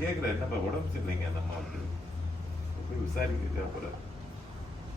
கேட்குறேன் என்னப்பா உடம்பு சரியில்லைங்க அந்த அம்மாவுக்கு போய் விசாரிக்க அப்புறம்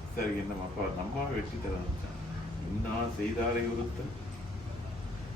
விசாரிக்க நம்ம அப்பா நம்ம வெற்றி தர நான் செய்தாரை ஒருத்த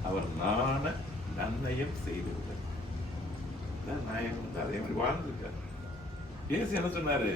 அவர் நான நன்னயம் செய்திருந்தார் நாயன் வந்து அதே மாதிரி வாழ்ந்துருக்கார். ஏசு என்ன சொன்னாரு?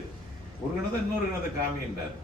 ஒரு கணத்தை இன்னொரு கணத்தை காமின்றார்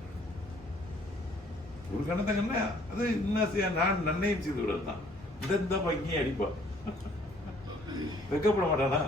ஒரு கணத்தை கண்ணா அது என்ன நான் நன்னயம் செய்து விடுறது தான் இந்த பங்கியும் அடிப்பா. வெக்கப்பட மாட்டானா?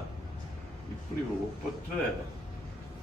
இப்படி ஒரு ஒப்பற்ற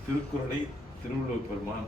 திருக்குறளை திருவள்ளுவர் பெருமான்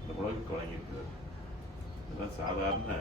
இந்த உலகுக்கு வழங்கியிருக்கிறார். இதெல்லாம் சாதாரண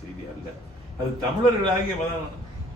செய்தி அல்ல. அது தமிழர்களாகிய மதம்.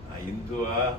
நான் இந்துவா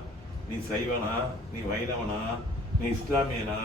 நீ சைவனா நீ வைணவனா நீ இஸ்லாமியனா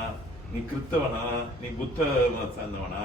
நீ கிறிஸ்தவனா நீ புத்த சார்ந்தவனா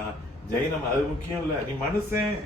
ஜெயினம் அது முக்கியம் இல்ல. நீ மனுஷன்.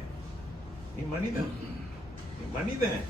நீ மனிதன். நீ மனிதன்.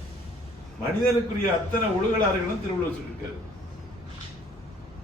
மனிதனுக்குரிய அத்தனை ஒழுகலாறுகளும் திருவள்ளுவர் சொல்லியிருக்காரு.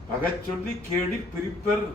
பகச்சொல்லி கேடி பிரிப்பர்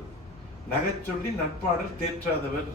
நகைச்சொல்லி நட்பாடல் தேற்றாதவர்.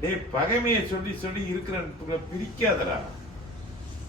டேய் பகைமையை சொல்லி சொல்லி இருக்கிற நட்புகளை பிரிக்காதடா.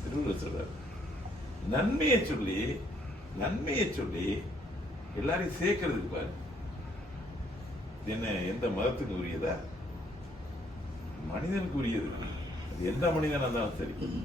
திருவள்ளுவர் சொல்றார் நன்மையை சொல்லி நன்மையை சொல்லி எல்லாரையும் சேர்க்கறதுக்கு பாரு. என்ன எந்த மதத்துக்கு உரியதா? மனிதனுக்கு உரியது. அது எந்த மனிதனாக இருந்தாலும் சரி.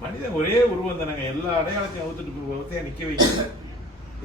மனிதன் ஒரே உருவம் தானங்க. எல்லா அடையாளத்தையும் அவுத்துட்டு ஒருத்தையா நிற்க வைங்க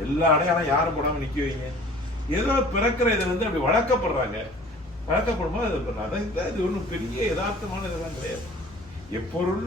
எல்லா அடையாளம் யாரும் போடாம நிக்க வைங்க? ஏதோ பிறக்கிற இதை வந்து அப்படி வளர்க்கப்படுறாங்க. வளர்க்கப்படும்போது அது அதை இந்த இது ஒன்றும் பெரிய யதார்த்தமான இதெல்லாம் கிடையாது. எப்பொருள்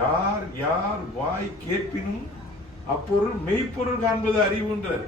யார் யார் வாய் கேட்பினும் அப்பொருள் மெய்ப்பொருள் காண்பது அறிவுன்றார்.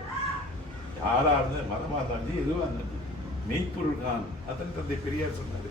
யாரா இருந்தாலும் மதமா இருந்தாலும் சரி, எதுவா இருந்தாலும் மெய்ப்பொருள் காண். அத்தனை தந்தை பெரியார் சொன்னாரு.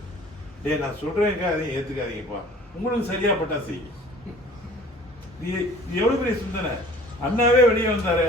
டே நான் சொல்றேங்க அதையும் ஏத்துக்காதீங்கப்பா உங்களுக்கு சரியா பட்டா செய்யுங்க. எவ்வளவு பெரிய சிந்தனை? அண்ணாவே வெளியே வந்தாரு.